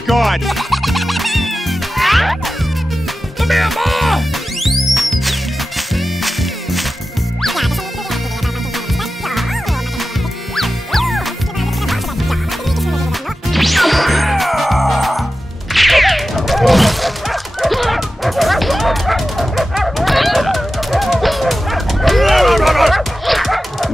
my god! Come here, boy!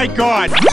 My god!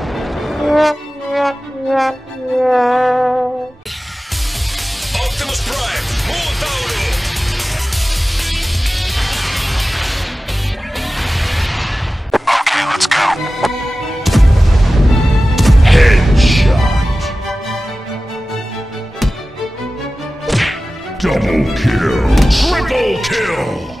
Double kill. Triple kill.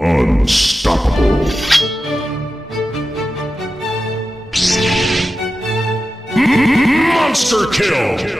Unstoppable. Monster kill.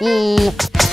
Let's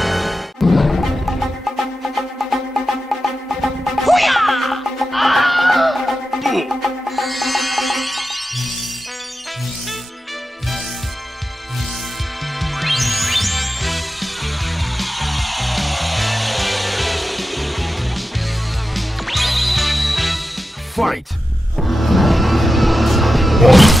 Oh.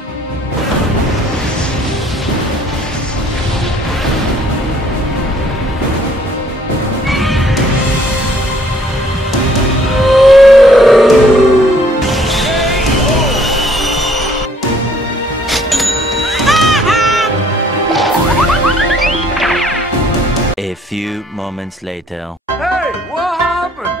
Moments later. Hey, what happened?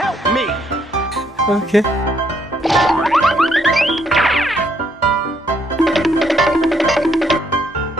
Help me! Okay.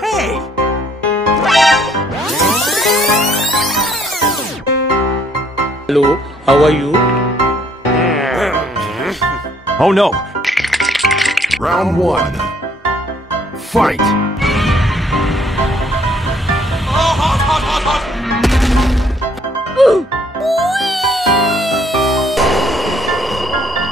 Hey! Hello, how are you? Oh no! Round one. Fight!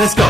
Let's go.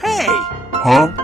Hey! Huh?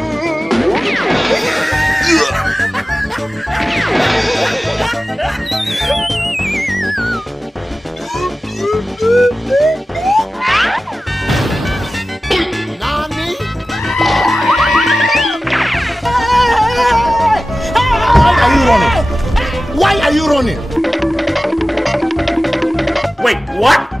Wait, what?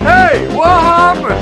Hey, what happened?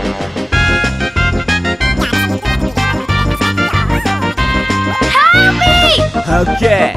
Help me! Okay.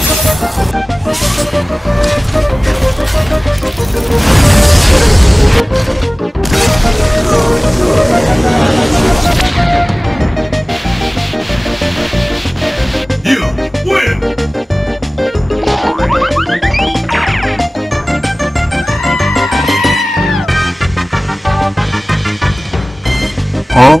Huh?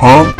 Huh?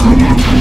Come on, come.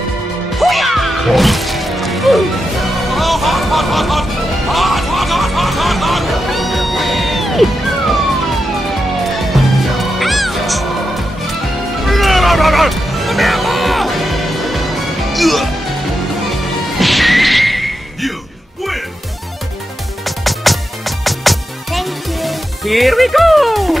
Here we go!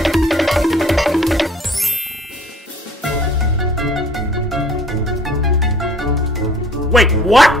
Wait, what?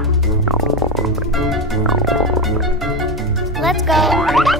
Let's go.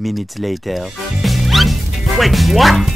minutes later. Wait, what?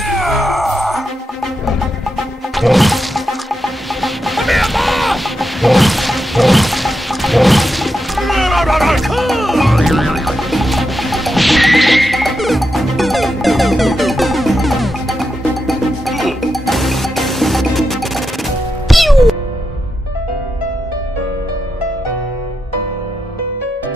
Yeah!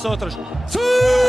as outras. Sim!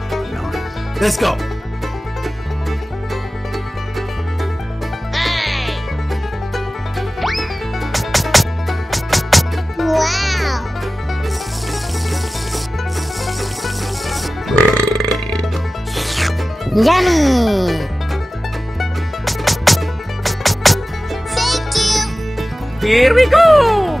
Here we go!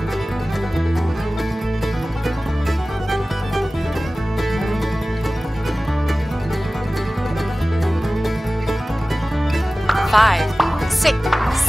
Five, six,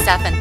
seven.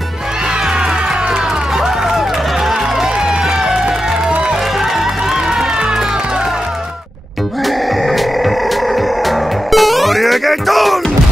Oreo Gekton!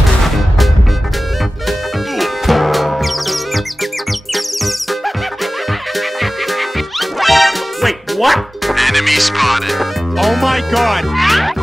Enemy spotted. Oh my god!